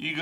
ಈಗ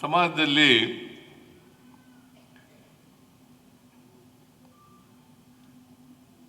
ಸಮಾಜದಲ್ಲಿ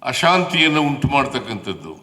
ಅಶಾಂತಿಯನ್ನು ಉಂಟು ಮಾಡ್ತಕ್ಕಂಥದ್ದು.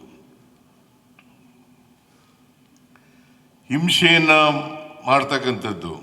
ಹಿಂಸೆಯನ್ನು ಮಾಡ್ತಕ್ಕಂಥದ್ದು.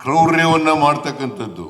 ಕ್ರೌರ್ಯವನ್ನು ಮಾಡ್ತಕ್ಕಂಥದ್ದು.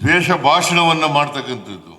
ದ್ವೇಷ ಭಾಷಣವನ್ನು ಮಾಡ್ತಕ್ಕಂಥದ್ದು.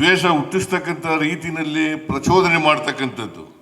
ದ್ವೇಷ ಹುಟ್ಟಿಸ್ತಕ್ಕಂಥ ರೀತಿಯಲ್ಲಿ ಪ್ರಚೋದನೆ ಮಾಡ್ತಕ್ಕಂಥದ್ದು.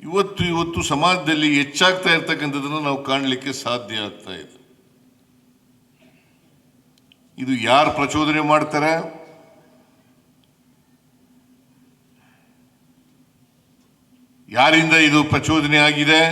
ಇವತ್ತು ಇವತ್ತು ಸಮಾಜದಲ್ಲಿ ಹೆಚ್ಚಾಗ್ತಾ ಇರ್ತಕ್ಕಂಥದ್ದನ್ನು ನಾವು ಕಾಣಲಿಕ್ಕೆ ಸಾಧ್ಯ ಆಗ್ತಾ ಇದೆ. ಇದು ಯಾರು ಪ್ರಚೋದನೆ ಮಾಡ್ತಾರೆ? ಯಾರಿಂದ ಇದು ಪ್ರಚೋದನೆ ಆಗಿದೆ?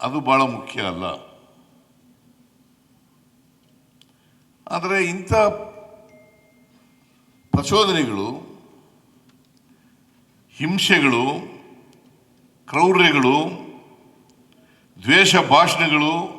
ಅದು ಬಹಳ ಮುಖ್ಯ ಅಲ್ಲ. ಆದರೆ ಇಂಥ ಪ್ರಚೋದನೆಗಳು, ಹಿಂಸೆಗಳು, ಕ್ರೌರ್ಯಗಳು, ದ್ವೇಷ ಭಾಷಣಗಳು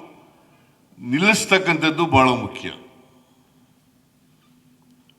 ನಿಲ್ಲಿಸ್ತಕ್ಕಂಥದ್ದು ಬಹಳ ಮುಖ್ಯ.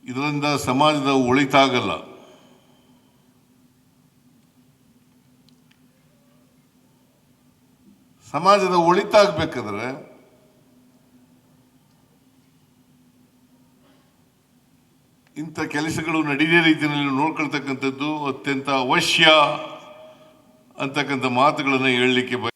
ಇದರಿಂದ ಸಮಾಜದ ಒಳಿತಾಗಲ್ಲ. ಸಮಾಜದ ಒಳಿತಾಗಬೇಕಾದ್ರೆ ಇಂಥ ಕೆಲಸಗಳು ನಡೀದೇ ರೀತಿಯಲ್ಲಿ ನೋಡ್ಕೊಳ್ತಕ್ಕಂಥದ್ದು ಅತ್ಯಂತ ಅವಶ್ಯ ಅಂತಕ್ಕಂಥ ಮಾತುಗಳನ್ನು ಹೇಳಲಿಕ್ಕೆ ಬಯ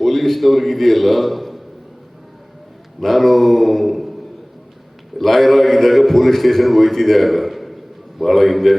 ಪೊಲೀಸ್ನವ್ರಿಗೆ ಇದೆಯಲ್ಲ ನಾನು ಲಾಯರ್ ಆಗಿದ್ದಾಗ ಪೊಲೀಸ್ ಸ್ಟೇಷನ್ಗೆ ಹೋಯ್ತಿದ್ದೆ ಆಗ ಬಹಳ ಹಿಂದೆ.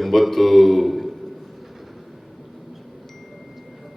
ಎಂಬತ್ತು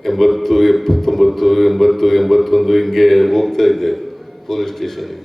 ಎಂಬತ್ತು, ಎಪ್ಪತ್ತೊಂಬತ್ತು, ಎಂಬತ್ತು, ಎಂಬತ್ತೊಂದು ಹಿಂಗೆ ಹೋಗ್ತಾ ಇದ್ದೆ ಪೊಲೀಸ್ ಸ್ಟೇಷನ್ಗೆ.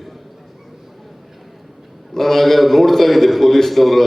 ನಾನು ಆಗ ನೋಡ್ತಾ ಇದ್ದೆ ಪೊಲೀಸ್ನವರ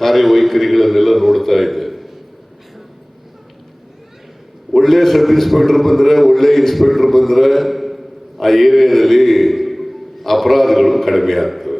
ಕಾರ್ಯವೈಖರಿಗಳನ್ನೆಲ್ಲ ನೋಡ್ತಾ ಇದ್ದೆ. ಒಳ್ಳೆ ಸಬ್ ಇನ್ಸ್ಪೆಕ್ಟರ್ ಬಂದ್ರೆ ಒಳ್ಳೆ ಇನ್ಸ್ಪೆಕ್ಟರ್ ಬಂದ್ರೆ ಆ ಏರಿಯಾದಲ್ಲಿ ಅಪರಾಧಗಳು ಕಡಿಮೆ ಆಗ್ತವೆ.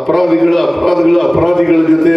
ಅಪರಾಧಿಗಳ ಅಪರಾಧಗಳ ಅಪರಾಧಿಗಳ ಜೊತೆ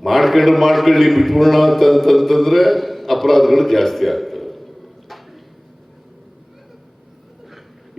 ಮಾಡ್ಕೊಂಡ್ರೆ ಮಾಡ್ಕೊಳ್ಳಿ, ಬಿಟ್ಬಿಡೋಣ ಅಂತ ಅಂತಂತಂದ್ರೆ ಅಪರಾಧಗಳು ಜಾಸ್ತಿ ಆಗ್ತವೆ.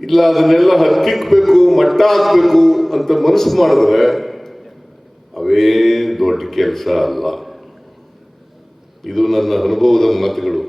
ಇಲ್ಲ, ಅದನ್ನೆಲ್ಲ ಹತ್ತಿಕ್ಬೇಕು ಮಟ್ಟ ಹಾಕ್ಬೇಕು ಅಂತ ಮನಸ್ಸು ಮಾಡಿದ್ರೆ ಅವೇ ದೊಡ್ಡ ಕೆಲಸ ಅಲ್ಲ. ಇದು ನನ್ನ ಅನುಭವದ ಮಾತುಗಳು.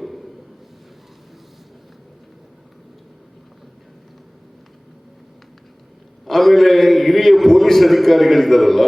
ಆಮೇಲೆ ಹಿರಿಯ ಪೊಲೀಸ್ ಅಧಿಕಾರಿಗಳಿದ್ದಾರಲ್ಲ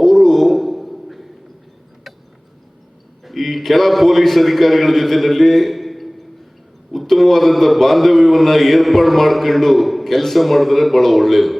ಅವರು ಈ ಕೆಲ ಪೊಲೀಸ್ ಅಧಿಕಾರಿಗಳ ಜೊತೆಯಲ್ಲಿ ಉತ್ತಮವಾದಂಥ ಬಾಂಧವ್ಯವನ್ನ ಏರ್ಪಾಡು ಮಾಡ್ಕೊಂಡು ಕೆಲಸ ಮಾಡಿದ್ರೆ ಬಹಳ ಒಳ್ಳೆಯದು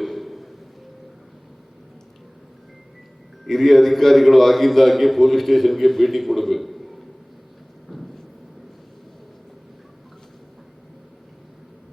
ಹಿರಿಯ ಅಧಿಕಾರಿಗಳು ಆಗಿದ್ದಾಗೆ ಪೊಲೀಸ್ ಸ್ಟೇಷನ್ಗೆ ಭೇಟಿ ಕೊಡಬೇಕು.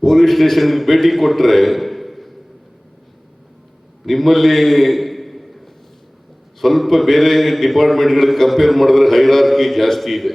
ಪೊಲೀಸ್ ಸ್ಟೇಷನ್ಗೆ ಭೇಟಿ ಕೊಟ್ಟರೆ ನಿಮ್ಮಲ್ಲಿ ಸ್ವಲ್ಪ ಬೇರೆ ಡಿಪಾರ್ಟ್ಮೆಂಟ್ಗಳಿಗೆ ಕಂಪೇರ್ ಮಾಡಿದ್ರೆ ಹೈರಾರ್ಕಿ ಜಾಸ್ತಿ ಇದೆ.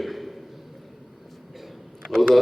ಹೌದಾ?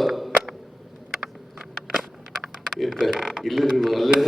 ಎಂತ ಇಲ್ಲಿ ನೀವು ಅಲ್ಲೇ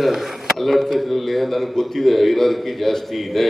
ಅಲ್ಲಾಡ್ತಾ ಇದ್ರಲ್ಲಿ ನನಗೆ ಗೊತ್ತಿದೆ, ಹೈರಾರ್ಕಿ ಜಾಸ್ತಿ ಇದೆ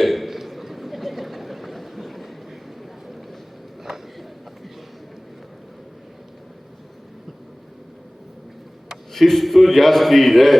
ಶಿಸ್ತು ಜಾಸ್ತಿ ಇದೆ.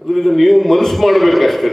ಅದರಿಂದ ನೀವು ಮನಸ್ಸು ಮಾಡಬೇಕಷ್ಟೇ.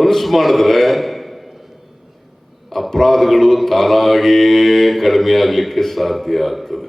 ಮನಸ್ಸು ಮಾಡಿದ್ರೆ ಅಪರಾಧಗಳು ತಾನಾಗೇ ಕಡಿಮೆ ಆಗಲಿಕ್ಕೆ ಸಾಧ್ಯ ಆಗ್ತದೆ.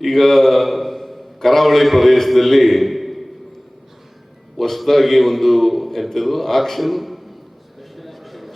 ಈಗ ಕರಾವಳಿ ಪ್ರದೇಶದಲ್ಲಿ ಹೊಸದಾಗಿ ಒಂದು ಎಂಥದ್ದು ಆಕ್ಷನ್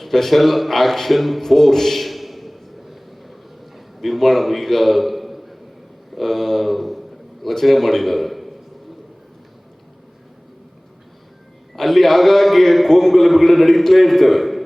ಸ್ಪೆಷಲ್ ಆಕ್ಷನ್ ಫೋರ್ಸ್ ನಿರ್ಮಾಣ ಈಗ ರಚನೆ ಮಾಡಿದ್ದಾರೆ. ಅಲ್ಲಿ ಆಗಾಗ್ಗೆ ಯುದ್ಧಗಳು ನಡೀತಲೇ ಇರ್ತವೆ.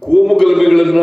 ಕೋಮು ಗಲಭೆಗಳನ್ನ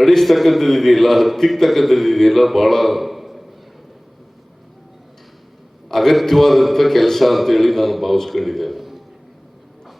ನಡೆಸ್ತಕ್ಕಂಥದ್ದು ಇದೆಯಲ್ಲ ಹತ್ತಿಕ್ತಕ್ಕಂಥದ್ದು ಇದೆಯಲ್ಲ ಬಹಳ ಅಗತ್ಯವಾದಂಥ ಕೆಲಸ ಅಂತ ಹೇಳಿ ನಾನು ಭಾವಿಸ್ಕೊಂಡಿದ್ದೇನೆ.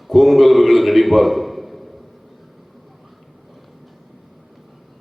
ಕೋಮು ಗಲಭೆಗಳು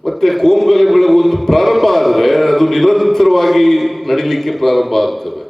ಮತ್ತೆ ಕೋಮು ಗಲಭೆಗಳ ಒಂದು ಪ್ರಾರಂಭ ಆದರೆ ಅದು ನಿರಂತರವಾಗಿ ನಡೀಲಿಕ್ಕೆ ಪ್ರಾರಂಭ ಆಗ್ತದೆ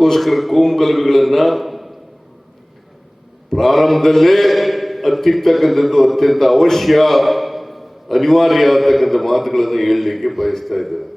ಅದಕ್ಕೋಸ್ಕರ ಕೋಮು ಗಲಭೆಗಳನ್ನ ಪ್ರಾರಂಭದಲ್ಲೇ ಹತ್ತಿರ್ತಕ್ಕಂಥದ್ದು ಅತ್ಯಂತ ಅವಶ್ಯ, ಅನಿವಾರ್ಯ ಆಗ್ತಕ್ಕಂಥ ಮಾತುಗಳನ್ನು ಹೇಳಲಿಕ್ಕೆ ಬಯಸ್ತಾ ಇದ್ದಾರೆ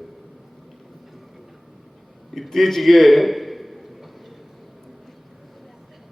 ಇತ್ತೀಚೆಗೆ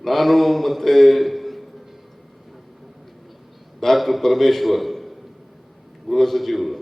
ನಾನು ಮತ್ತೆ ಡಾಕ್ಟರ್ ಪರಮೇಶ್ವರ್, ಗೃಹ ಸಚಿವರು.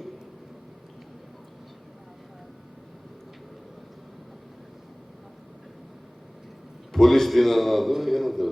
ಏನದು?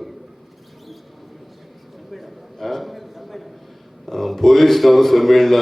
ಪೊಲೀಸ್ನವರು ಸಮ್ಮೇಳನ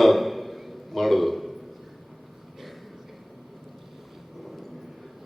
ಮಾಡೋದು.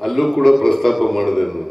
ಅಲ್ಲೂ ಕೂಡ ಪ್ರಸ್ತಾಪ ಮಾಡಿದೆ ನಾನು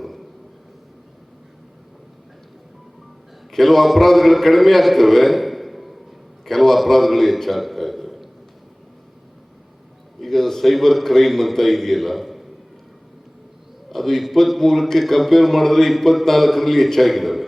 ಕೆಲವು ಅಪರಾಧಗಳು ಕಡಿಮೆ ಆಗ್ತವೆ, ಕೆಲವು ಅಪರಾಧಗಳು ಹೆಚ್ಚಾಗ್ತಾ ಇದ್ದಾವೆ. ಈಗ ಸೈಬರ್ ಕ್ರೈಮ್ ಅಂತ ಇದೆಯಲ್ಲ ಅದು ಇಪ್ಪತ್ತ್ ಮೂರಕ್ಕೆ ಕಂಪೇರ್ ಮಾಡಿದ್ರೆ ಇಪ್ಪತ್ನಾಲ್ಕರಲ್ಲಿ ಹೆಚ್ಚಾಗಿದ್ದಾವೆ.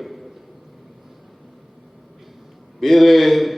ಬೇರೆ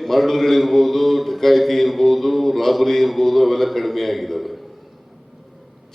ಮರ್ಡರ್ಗಳಿರ್ಬೋದು ಡಕಾಯಿತಿ ಇರ್ಬೋದು ರಾಬರಿ ಇರ್ಬೋದು, ಅವೆಲ್ಲ ಕಡಿಮೆ ಆಗಿದ್ದಾವೆ.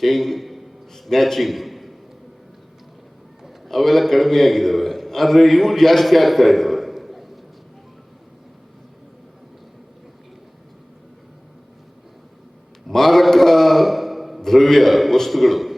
ಚೈನ್ ಸ್ನ್ಯಾಚಿಂಗ್ ಅವೆಲ್ಲ ಕಡಿಮೆ ಆಗಿದ್ದಾವೆ. ಆದರೆ ಇವು ಜಾಸ್ತಿ ಆಗ್ತಾ ಇದ್ದಾವೆ. ಮಾರಕ ದ್ರವ್ಯ ವಸ್ತುಗಳು.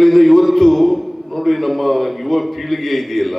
ಅವುಗಳಿಂದ ಇವತ್ತು ನೋಡಿ ನಮ್ಮ ಯುವ ಪೀಳಿಗೆ ಇದೆಯಲ್ಲ?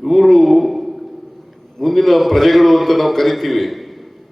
ಇವರು ಮುಂದಿನ ಪ್ರಜೆಗಳು ಅಂತ ನಾವು ಕರಿತೀವಿ.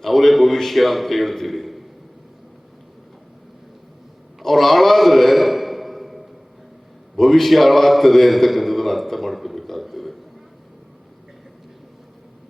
ಅವರೇ ಭವಿಷ್ಯ ಅಂತ ಹೇಳ್ತೀವಿ. ಅವ್ರು ಹಾಳಾದ್ರೆ ಭವಿಷ್ಯ ಹಾಳಾಗ್ತದೆ ಅಂತಕ್ಕಂಥದ್ದನ್ನು ಅರ್ಥ ಮಾಡ್ಕೋಬೇಕಾಗ್ತದೆ.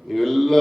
ನೀವೆಲ್ಲ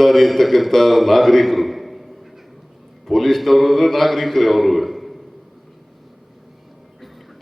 ಜವಾಬ್ದಾರಿ ಇರ್ತಕ್ಕಂಥ ನಾಗರಿಕರು. ಪೊಲೀಸ್ನವರು ಅಂದ್ರೆ ನಾಗರಿಕರೇ ಅವರು.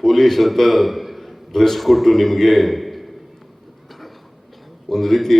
ಪೊಲೀಸ್ ಅಂತ ಡ್ರೆಸ್ ಕೊಟ್ಟು ನಿಮಗೆ ಒಂದು ರೀತಿ,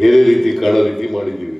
ಬೇರೆ ರೀತಿ ಕಾಣೋ ರೀತಿ ಮಾಡಿದ್ದೀವಿ.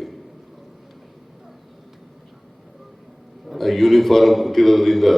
ಯೂನಿಫಾರ್ಮ್ ಕೊಟ್ಟಿರೋದ್ರಿಂದ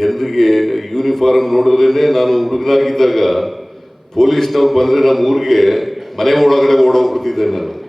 ಜನರಿಗೆ ಯೂನಿಫಾರ್ಮ್ ನೋಡಿದ್ರೇನೆ ನಾನು ಹುಡುಗನಾಗಿದ್ದಾಗ ಪೊಲೀಸ್ನವ್ರು ಬಂದರೆ ನಮ್ಮ ಊರಿಗೆ ಮನೆ ಒಳಗಡೆ ಓಡೋಗ್ಬಿಡ್ತಿದ್ದೆ ನಾನು.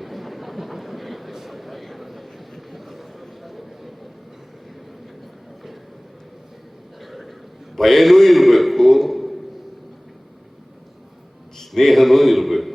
ಭಯನೂ ಇರಬೇಕು, ಸ್ನೇಹನೂ ಇರಬೇಕು.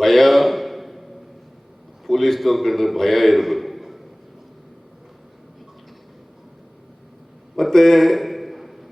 ಭಯ, ಪೊಲೀಸ್ ಕಂಡ್ರೆ ಭಯ ಇರಬೇಕು. ಮತ್ತೆ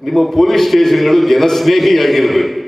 ನಿಮ್ಮ ಪೊಲೀಸ್ ಸ್ಟೇಷನ್ಗಳು ಜನಸ್ನೇಹಿಯಾಗಿರ್ಬೇಕು.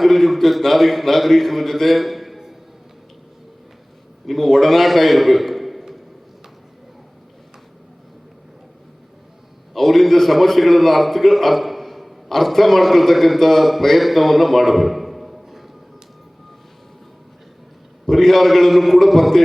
ನಾಗರಿಕ ನಾಗರಿಕರ ಜೊತೆ ನಿಮ್ಮ ಒಡನಾಟ ಇರಬೇಕು. ಅವರಿಂದ ಸಮಸ್ಯೆಗಳನ್ನು ಅರ್ಥ ಅರ್ಥ ಮಾಡ್ಕೊಳ್ತಕ್ಕಂಥ ಪ್ರಯತ್ನವನ್ನು ಮಾಡಬೇಕು. ಪರಿಹಾರಗಳನ್ನು ಕೂಡ ಮತ್ತೆ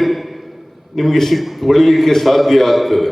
ನಿಮಗೆ ಸಿಕ್, ಒಳಿಲಿಕ್ಕೆ ಸಾಧ್ಯ ಆಗ್ತದೆ.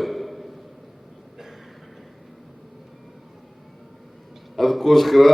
ಅದಕ್ಕೋಸ್ಕರ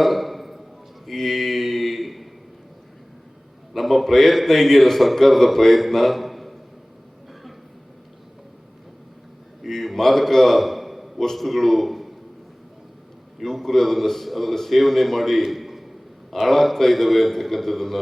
ಈ ನಮ್ಮ ಪ್ರಯತ್ನ ಇದೆಯಲ್ಲ ಸರ್ಕಾರದ ಪ್ರಯತ್ನ. ಈ ಮಾದಕ ವಸ್ತುಗಳು, ಯುವಕರು ಅದನ್ನು ಅದರ ಸೇವನೆ ಮಾಡಿ ಹಾಳಾಗ್ತಾ ಇದ್ದಾವೆ ಅಂತಕ್ಕಂಥದ್ದನ್ನ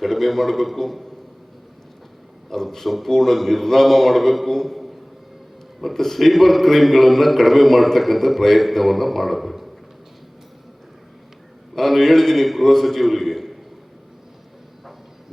ಕಡಿಮೆ ಮಾಡಬೇಕು. ಅದು ಸಂಪೂರ್ಣ ನಿರ್ನಾಮ ಮಾಡಬೇಕು. ಮತ್ತು ಸೈಬರ್ ಕ್ರೈಮ್ಗಳನ್ನು ಕಡಿಮೆ ಮಾಡ್ತಕ್ಕಂಥ ಪ್ರಯತ್ನವನ್ನು ಮಾಡಬೇಕು. ನಾನು ಹೇಳಿದ್ದೀನಿ ಗೃಹ ಸಚಿವರಿಗೆ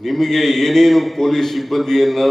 ನಿಮಗೆ ಏನೇನು ಪೊಲೀಸ್ ಸಿಬ್ಬಂದಿಯನ್ನ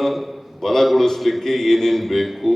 ಬಲಗೊಳಿಸಲಿಕ್ಕೆ ಏನೇನು ಬೇಕು,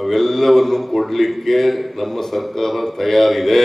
ಅವೆಲ್ಲವನ್ನು ಕೊಡಲಿಕ್ಕೆ ನಮ್ಮ ಸರ್ಕಾರ ತಯಾರಿದೆ,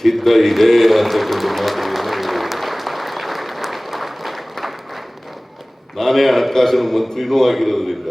ಸಿದ್ಧ ಇದೆ ಅಂತಕ್ಕಂಥ ಮಾತುಗಳನ್ನು. ನಾನೇ ಹಣಕಾಸಿನ ಮಂತ್ರಿನೂ ಆಗಿರೋದ್ರಿಂದ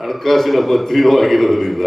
ಹಣಕಾಸಿನ ಮಂತ್ರಿಯೂ ಆಗಿರೋದ್ರಿಂದ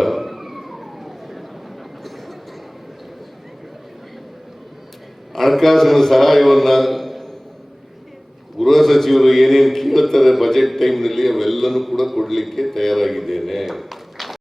ಹಣಕಾಸಿನ ಸಹಾಯವನ್ನ ಗೃಹ ಸಚಿವರು ಏನೇನು ಕೇಳ್ತಾರೆ ಬಜೆಟ್ ಟೈಮ್ನಲ್ಲಿ ಅವೆಲ್ಲನೂ ಕೂಡ ಕೊಡಲಿಕ್ಕೆ ತಯಾರಾಗಿದ್ದೇನೆ.